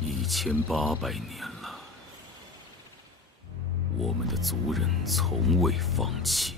一千八百年了，我们的族人从未放弃。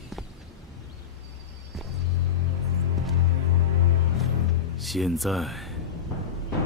现在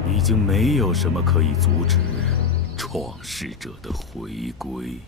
已经没有什么可以阻止创世者的回归。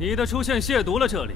你的出现亵渎了这里。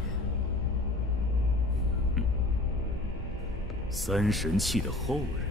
三神器的后人，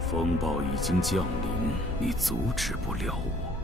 风暴已经降临，你阻止不了我。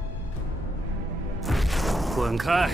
滚开，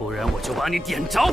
不然我就把你点着！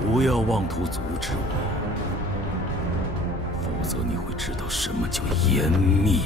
不要妄图阻止我。否则你会知道什么叫湮灭。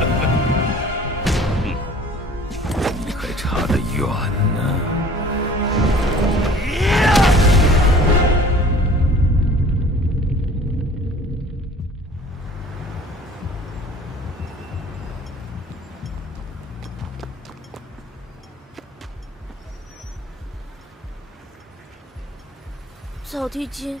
小提琴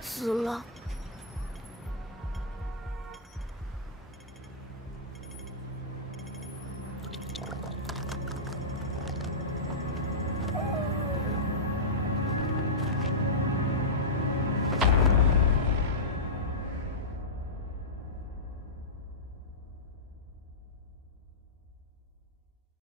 死了。